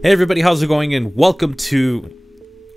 Hey everybody, how's it going? And welcome to,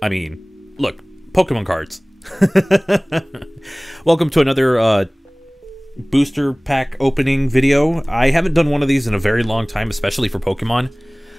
I mean, look, Pokemon cards. welcome to another uh, booster pack opening video. I haven't done one of these in a very long time, especially for Pokemon.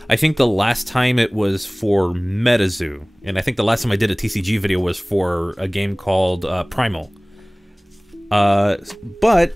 I think the last time it was for MetaZoo, and I think the last time I did a TCG video was for a game called uh, Primal. Uh, but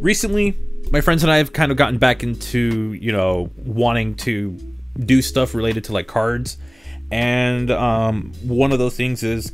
recently, my friends and I have kind of gotten back into, you know, wanting to do stuff related to like cards. And um, one of those things is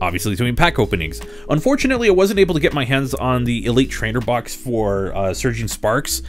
obviously doing pack openings. Unfortunately, I wasn't able to get my hands on the Elite Trainer box for uh, Surging Sparks,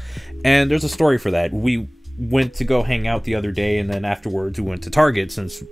and there's a story for that. We went to go hang out the other day, and then afterwards we went to Target since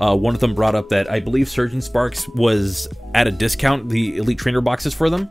uh, one of them brought up that I believe Surging Sparks was at a discount, the Elite Trainer boxes for them.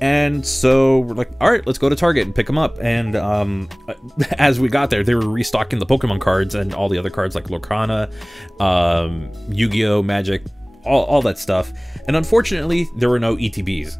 And so we're like, all right, let's go to Target and pick them up. And um, as we got there, they were restocking the Pokemon cards and all the other cards like Lorcana, um, Yu-Gi-Oh, Magic, all, all that stuff. And unfortunately, there were no ETBs.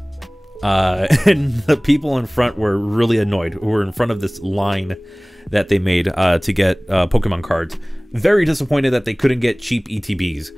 Uh, and the people in front were really annoyed who were in front of this line that they made uh, to get uh, Pokemon cards. Very disappointed that they couldn't get cheap ETBs.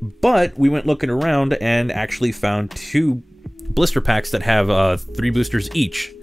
But we went looking around and actually found two blister packs that have uh, three boosters each.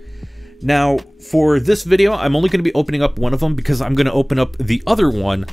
Now, for this video, I'm only going to be opening up one of them because I'm going to open up the other one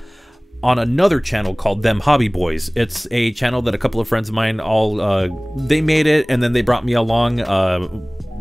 on another channel called Them Hobby Boys. It's a channel that a couple of friends of mine all uh, they made it and then they brought me along. Uh,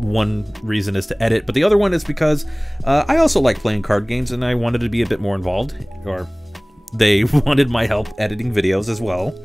one reason is to edit, but the other one is because uh, I also like playing card games and I wanted to be a bit more involved, or they wanted my help editing videos as well.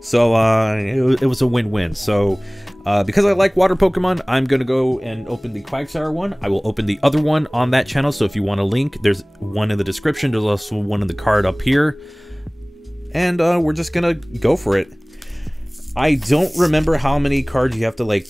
So uh, it, it was a win-win. So uh, because I like water Pokemon, I'm going to go and open the Quagsire one. I will open the other one on that channel, so if you want a link, there's one in the description. There's also one in the card up here. And uh, we're just going to go for it. I don't remember how many cards you have to, like,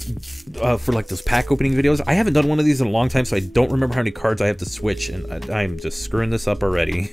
uh, for, like, those pack opening videos. I haven't done one of these in a long time, so I don't remember how many cards I have to switch, and I, I'm just screwing this up already.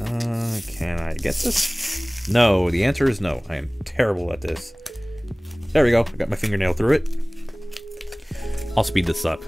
Uh, can I get this? No, the answer is no. I am terrible at this. There we go. I got my fingernail through it. I'll speed this up.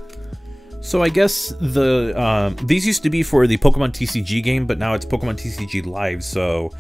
So I guess the um, these used to be for the Pokemon TCG game, but now it's Pokemon TCG Live. So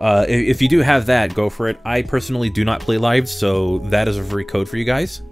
uh, if you do have that, go for it. I personally do not play live, so that is a free code for you guys.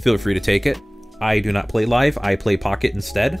Feel free to take it. I do not play live. I play Pocket instead.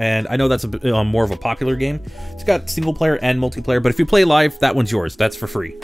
And I know that's a uh, more of a popular game. It's got single player and multiplayer, but if you play live, that one's yours. That's for free.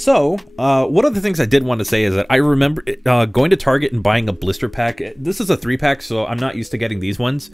So, uh, one of the things I did want to say is that I remember uh, going to Target and buying a blister pack. This is a three pack, so I'm not used to getting these ones.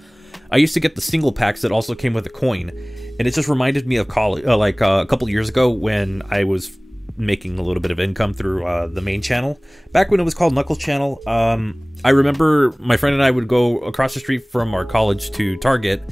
I used to get the single packs that also came with a coin, and it just reminded me of college, uh, like uh, a couple years ago when I was making a little bit of income through uh, the main channel. Back when it was called Knuckles Channel, um, I remember my friend and I would go across the street from our college to Target,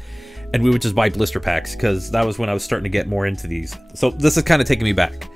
and we would just buy blister packs because that was when I was starting to get more into these. So this is kind of taking me back.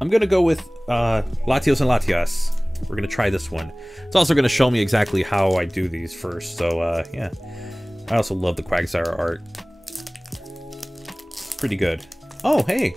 I'm to go with uh, Latios and Latias. We're to try this one. It's also to show me exactly how I do these first. So, uh, yeah. I also love the Quagsire art. Pretty good. Oh, hey.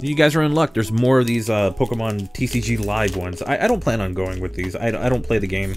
You guys are in luck. There's more of these uh, Pokemon TCG Live ones. I, I, don't plan on going with these. I, I don't play the game.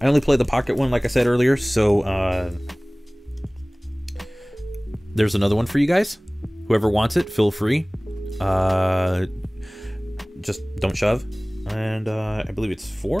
I only play the Pocket one, like I said earlier. So, uh, there's another one for you guys. Whoever wants it, feel free. Uh, just don't shove. And uh, I believe it's four.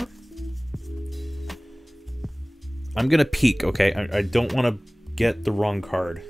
I'm gonna peek, okay? I, I don't want to get the wrong card.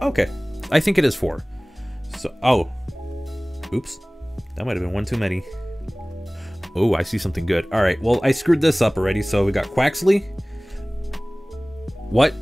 Okay, I think it is four. So, oh, oops, that might have been one too many. Oh, I see something good. All right, well, I screwed this up already. So we got Quaxly. What?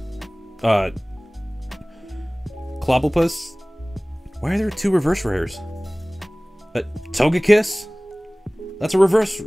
Uh, Clobbopus. Why are there two reverse rares? Uh, Togekiss? That's a reverse...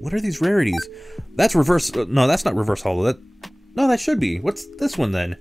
What are these rarities? That's reverse... Uh, no, that's not reverse holo. That, no, that should be. What's this one then?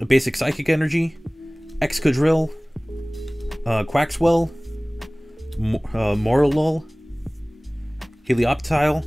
A basic psychic energy? Excadrill? Uh, Quaxwell? Mo uh, Morlul? Helioptile?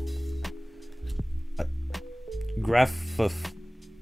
Uh, Graph...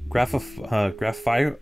Graph... Uh? Graphii?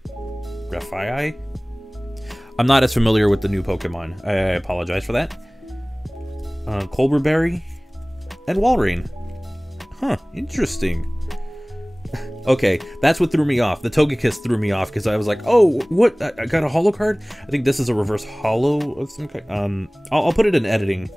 I'm not as familiar with the new Pokemon. I, I apologize for that. Uh, Colbur Berry and Walrein. Huh, interesting. Okay, that's what threw me off. The Togekiss threw me off because I was like, oh, what? I, I got a holo card? I think this is a reverse holo of some kind. Um, I'll, I'll put it in editing.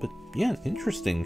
But yeah, interesting.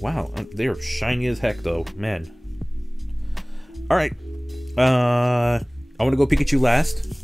Wow, uh, they are shiny as heck though, man. All right, uh, I want to go Pikachu last,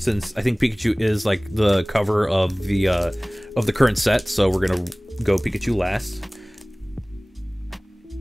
since I think Pikachu is like the cover of the uh, of the current set. So we're gonna go Pikachu last.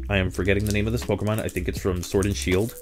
I am forgetting the name of this Pokemon. I think it's from Sword and Shield.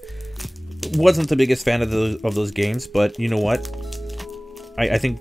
Wasn't the biggest fan of those of those games, but you know what? I, I think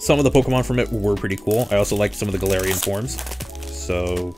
some of the Pokemon from it were pretty cool. I also liked some of the Galarian forms. So.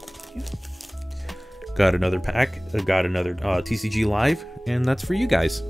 Got another pack. Got another uh, TCG Live, and that's for you guys.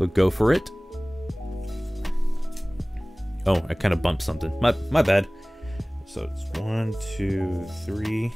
So go for it. Oh, I kind of bumped something. My, my bad. So it's one, two, three.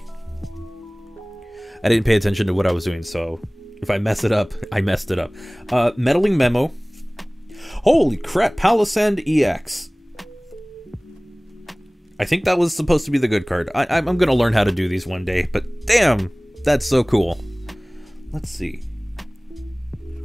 I didn't pay attention to what I was doing, so if I mess it up, I messed it up. Uh, Meddling Memo. Holy crap, Palossand EX. I think that was supposed to be the good card. I, I'm going to learn how to do these one day, but damn, that's so cool. Let's see.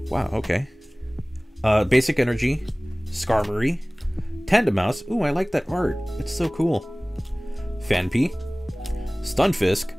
Wow, okay. Uh, Basic Energy, Skarmory, Tandemaus. Ooh, I like that art. It's so cool. Phanpy, Stunfisk,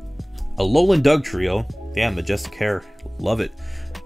Alolan Dugtrio. Damn, Majestic Hair. Love it.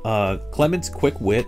Uh, Clemont's Quick Wit,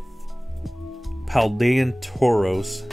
Paldean Tauros,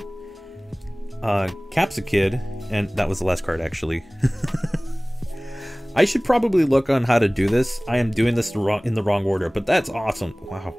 uh, Capsakid, and that was the last card actually. I should probably look on how to do this. I am doing this wrong in the wrong order, but that's awesome. Wow.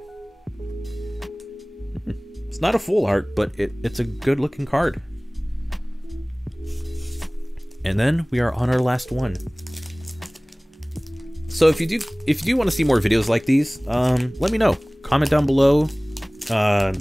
It's not a full art, but it, it's a good looking card. And then we are on our last one. So if you do if you do want to see more videos like these, um, let me know. Comment down below. Uh,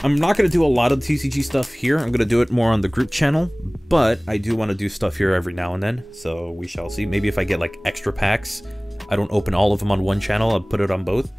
I'm not going to do a lot of TCG stuff here. I'm going to do it more on the group channel, but I do want to do stuff here every now and then, so we shall see. Maybe if I get like extra packs, I don't open all of them on one channel, I'll put it on both.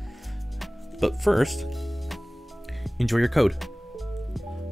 But first, enjoy your code.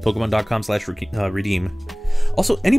Pokemon.com slash uh, redeem. Also, any...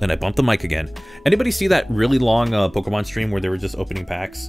And I bumped the mic again. Anybody see that really long uh, Pokemon stream where they were just opening packs?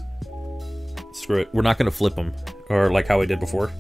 Screw it. We're not going to flip them. Or like how I did before.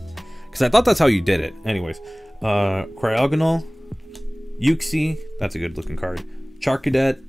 Because I thought that's how you did it. Anyways, uh, Cryogonal, Uxie, that's a good looking card. Charcadet,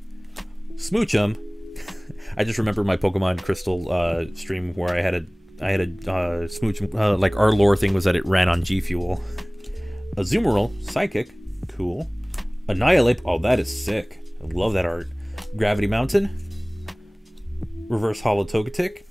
Smoochum. I just remember my Pokemon Crystal uh, stream where I had a I had a uh, Smoochum, uh, like our lore thing was that it ran on G Fuel. Azumarill, Psychic, cool. Annihilape, oh that is sick. I love that art. Gravity Mountain, Reverse Holo Togetic,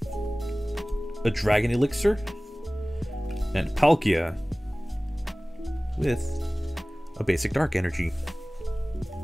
a Dragon Elixir, and Palkia with a basic dark energy.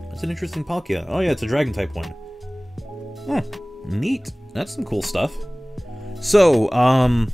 That's an interesting Palkia. Oh yeah, it's a dragon type one. Hmm, neat. That's some cool stuff. So, um,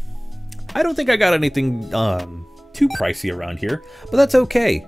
I don't think I got anything um, too pricey around here, but that's okay.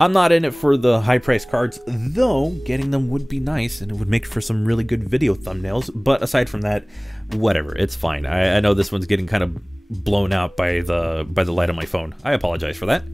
I'm not in it for the high price cards, though getting them would be nice and it would make for some really good video thumbnails. But aside from that, whatever, it's fine. I, I know this one's getting kind of blown out by the by the light on my phone. I apologize for that.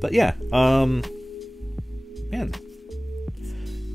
But yeah, um man.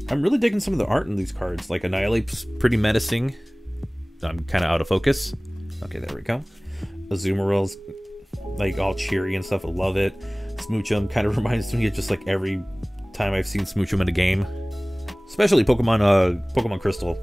I'm really digging some of the art in these cards. Like Annihilape's pretty menacing. I'm kind of out of focus. Okay, there we go. Azumarill's like all cheery and stuff. I love it. Smoochum kind of reminds me of just like every time I've seen Smoochum in a game. Especially Pokemon uh Pokemon Crystal.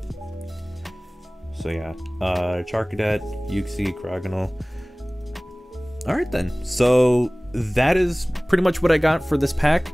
So yeah. Uh Charcadet, Uxie, Cryogonal. Alright then, so that is pretty much what I got for this pack,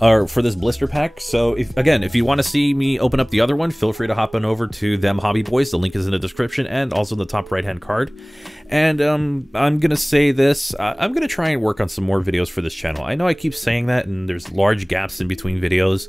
or for this blister pack. So if again, if you want to see me open up the other one, feel free to hop on over to Them Hobby Boys. The link is in the description and also in the top right hand card. And um, I'm gonna say this, I'm gonna try and work on some more videos for this channel. I know I keep saying that and there's large gaps in between videos.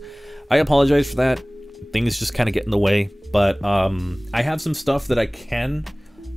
I apologize for that. Things just kind of get in the way, but um, I have some stuff that I can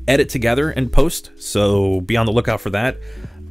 edit together and post, so be on the lookout for that.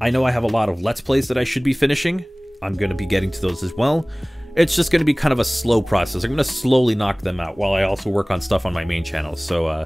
I know I have a lot of Let's Plays that I should be finishing. I'm going to be getting to those as well. It's just going to be kind of a slow process. I'm going to slowly knock them out while I also work on stuff on my main channel. So uh,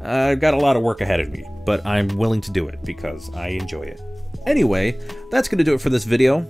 I've got a lot of work ahead of me, but I'm willing to do it because I enjoy it. Anyway, that's going to do it for this video.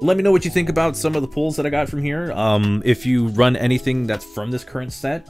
Let me know what you think about some of the pulls that I got from here. Um, if you run anything that's from this current set,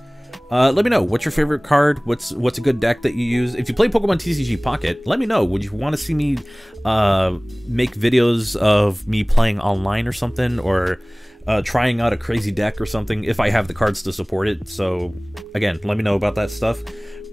Uh, let me know what's your favorite card. What's what's a good deck that you use? If you play Pokemon TCG Pocket, let me know. Would you want to see me uh, make videos of me playing online or something, or uh, trying out a crazy deck or something? If I have the cards to support it. So again, let me know about that stuff.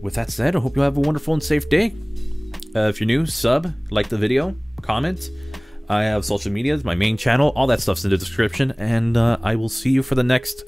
With that said, I hope you have a wonderful and safe day. Uh, if you're new, sub, like the video, comment. I have social medias, my main channel, all that stuff's in the description, and uh, I will see you for the next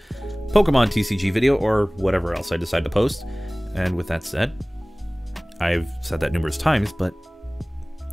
Pokemon TCG video or whatever else I decide to post. And with that said, I've said that numerous times, but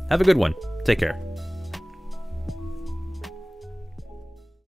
have a good one. Take care.